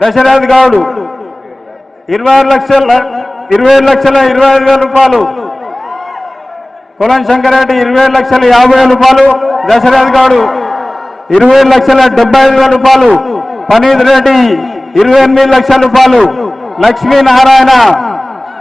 దశరథ్ గౌడ్. ఇరవై లక్షల ఇరవై లక్షల ఇరవై ఐదు వేల రూపాయలు. కులం శంకరెడ్డి ఇరవై లక్షల యాభై వేల రూపాయలు. దశరథ్ గౌడ్ ఇరవై లక్షల డెబ్బై ఐదు వేల రూపాయలు. పనీత్ రెడ్డి ఇరవై ఎనిమిది లక్షల రూపాయలు. లక్ష్మీనారాయణ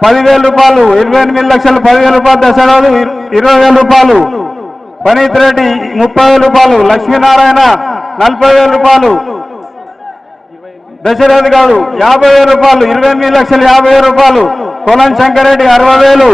పదివేల రూపాయలు. ఇరవై ఎనిమిది లక్షలు పదివేల రూపాయలు. దశరథ్ ఇరవై వేల రూపాయలు. పనీత్ రెడ్డి ముప్పై వేల రూపాయలు. లక్ష్మీనారాయణ నలభై వేల రూపాయలు. దశరథ్ గారు యాభై వేల రూపాయలు ఇరవై ఎనిమిది లక్షల యాభై వేల రూపాయలు కొలం శంకరెడ్డి అరవై వేలు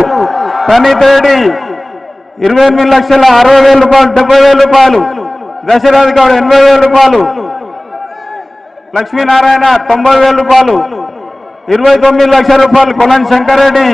ప్రణీత్ రెడ్డి ఇరవై ఎనిమిది లక్షల అరవై వేల రూపాయలు డెబ్బై వేల రూపాయలు దశరథ్ గౌడ్ ఎనభై వేల రూపాయలు లక్ష్మీనారాయణ తొంభై వేల రూపాయలు ఇరవై తొమ్మిది లక్షల రూపాయలు కొలం శంకరెడ్డి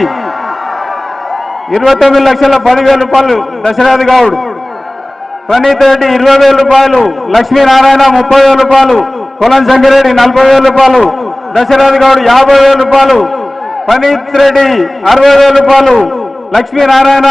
ఇరవై తొమ్మిది లక్షల పదివేల రూపాయలు దశరథ్ గౌడ్ ప్రణీత్ రెడ్డి ఇరవై వేల రూపాయలు లక్ష్మీనారాయణ ముప్పై వేల రూపాయలు కులం సంగిరెడ్డి నలభై వేల రూపాయలు దశరథ్ గౌడ్ యాభై వేల రూపాయలు పనీత్ రెడ్డి అరవై వేల రూపాయలు లక్ష్మీనారాయణ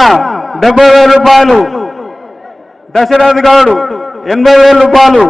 డెబ్బై వేల రూపాయలు దశరథ్ గౌడ్ ఎనభై వేల రూపాయలు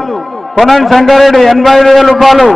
కొనం శంకరెడ్డి ఎనభై ఐదు వేల రూపాయలు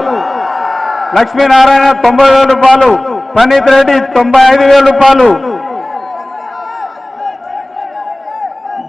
లక్ష్మీనారాయణ తొంభై వేల రూపాయలు పనీత్ రెడ్డి తొంభై ఐదు వేల రూపాయలు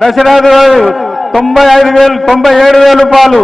దశరథ్ గౌడ్ తొంభై ఐదు వేలు తొంభై ఏడు వేల రూపాయలు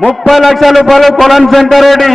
ముప్పై లక్షల రూపాయలు పొలం శంకరెడ్డి.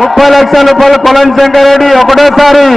ముప్పై లక్షల రూపాయలు పొలం శంకరెడ్డి ఒకటోసారి.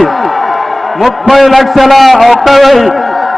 ముప్పై లక్షల ఒక్క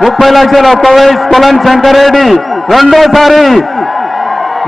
ముప్పై లక్షల ఒక్క వెయ్యి కొలం శంకరెడ్డి రెండోసారి.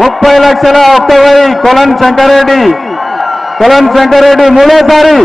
ముప్పై లక్షల ఒక్క వై కొలం శంకరెడ్డి. కొలం శంకరెడ్డి మూడోసారి.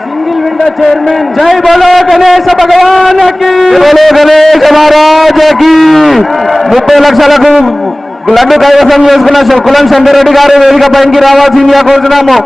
సింగిల్ విండో చైర్మన్ జై బోలో గణేశ భగవాన్ గణేష్ మహారాజకి! ముప్పై లక్షలకు లడ్డు కైవసం చేసుకున్న కులం శంకరెడ్డి గారు వేదిక పైకి రావాల్సిందిగా కోరుతున్నాము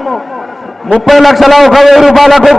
ముప్పై లక్షల ఒక వెయ్యి రూపాయలకు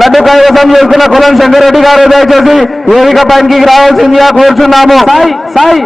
లడ్డు కైవసం చేసుకున్న కులం శంకరెడ్డి గారు దయచేసి వేదిక పైకి రావాల్సిందిగా కోరుచున్నాము సాయి సాయి!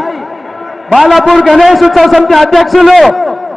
బాలాపూర్ గణేష్ ఉత్సవ సమితి అధ్యక్షులు!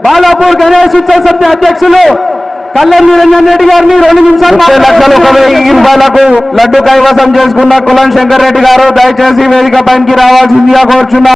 బాలాపూర్ గణేష్ ఉత్సవ సమితి అధ్యక్షులు! కళ్యాణ్ నిరంజన్ రెడ్డి గారిని రెండు నిమిషాలు ముప్పై లక్షల ఒక వెయ్యి రూపాయలకు లడ్డు కైవసం చేసుకున్న కులం శంకరెడ్డి గారు దయచేసి వేదిక పైకి రావాల్సిందిగా కోరుచున్నాము